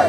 は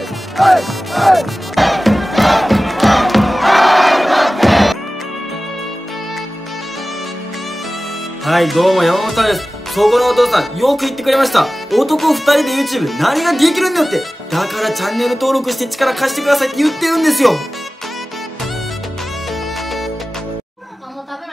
いどうも山本さんです。そこのお父さんよく言ってくれました。男2人で YouTube 何ができるんだよって。だからチャンネル登録して力貸してくださいって言ってるんですよ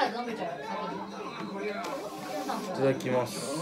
いと飲めちゃうよ。いただきます。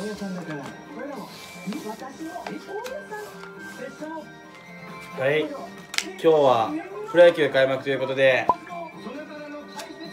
はい。今日はプロ野球開幕ということで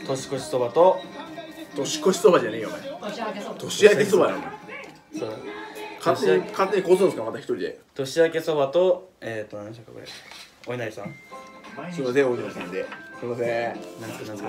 年越しそばと年越しそばじゃねえよお前。年明けそば。やろお前。そう。勝手に勝手にこすんですかまた一人で。年明けそばとえっ、ー、と何でしたかこれ。お稲荷さん。すいませんお嬢さんで。すいません。なんかなんか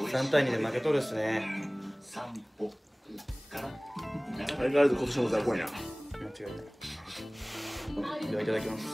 今3対2で負けとるっすね。相変わらず今年も雑魚いな間違いない。ではいただきます。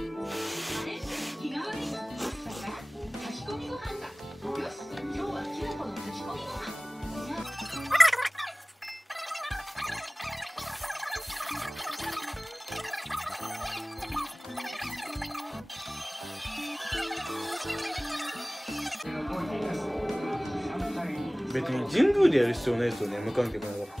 別に神宮でやる必要ないですよね無観客なら。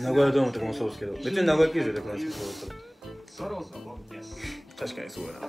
名古屋ドームとかもそうですけど別に名古屋球場でやくないですけど確かにそうやな。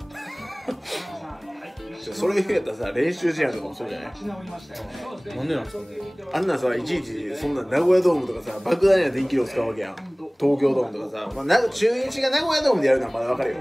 それ言うやったらさ練習試合とかもそうじゃない？なんでなんですかね？あんなんさいちいちそんな名古屋ドームとかさ莫大な電気量使うわけやん。東京ドームとかさ、まあ、な中日が名古屋ドームでやるのはまだ分かるよ。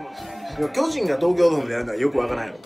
でも巨人が東京ドームでやるのはよく分からないよ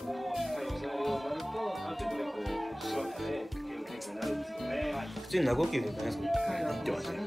通に名古屋球場じゃないですか言ってましたね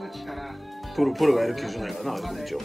プロプロがやる球場ないからなあれも一応い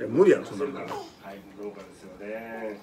や無理やろそんなのはい農家ですよね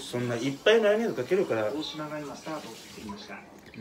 そんないっぱい来年度かけるから大島が今スタートしてきま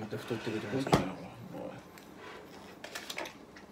た太ってくるじゃないですか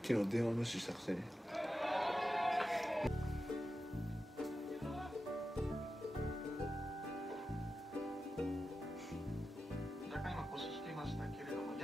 昨日電話無視したくせに。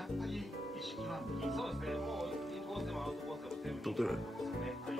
そうですねもうインコースでもアウトコースでも全部どどれですねはい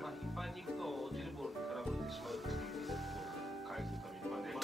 まあ一般に行くと落ちるボールに空振ってしまうっていうリスクを回避するために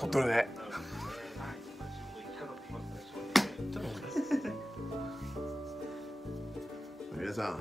皆さん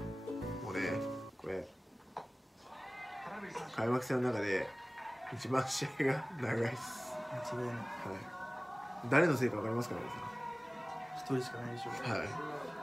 もうねこれ開幕戦の中で一番試合が長いっす、間違いない。はい、誰のせいか分かりますか一人しかないでしょ。はい。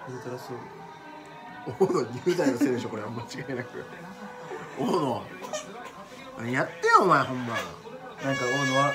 ウルトラソウ大野雄大のせいでしょこれは間違いなく。大野何やってよお前ほんま。ルなんか大野は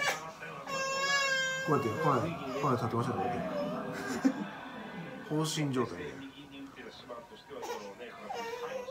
こうやってこうやってこうやって立ってましたね。放心状態で。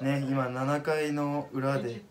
ね今7回の裏で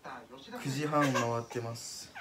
9時半回ってます。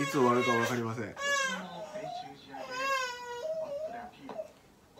いつ終わるか分かりません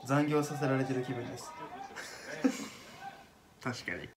残業させられてる気分です。確かに。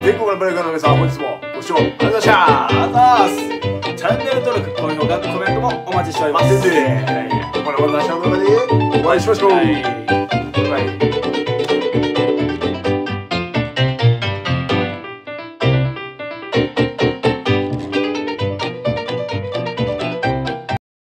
全国のプロ野球の皆さん本日もご視聴ありがとうございました。ありがとうございます。チャンネル登録高評価コメントもお待ちしております先生これまた明日の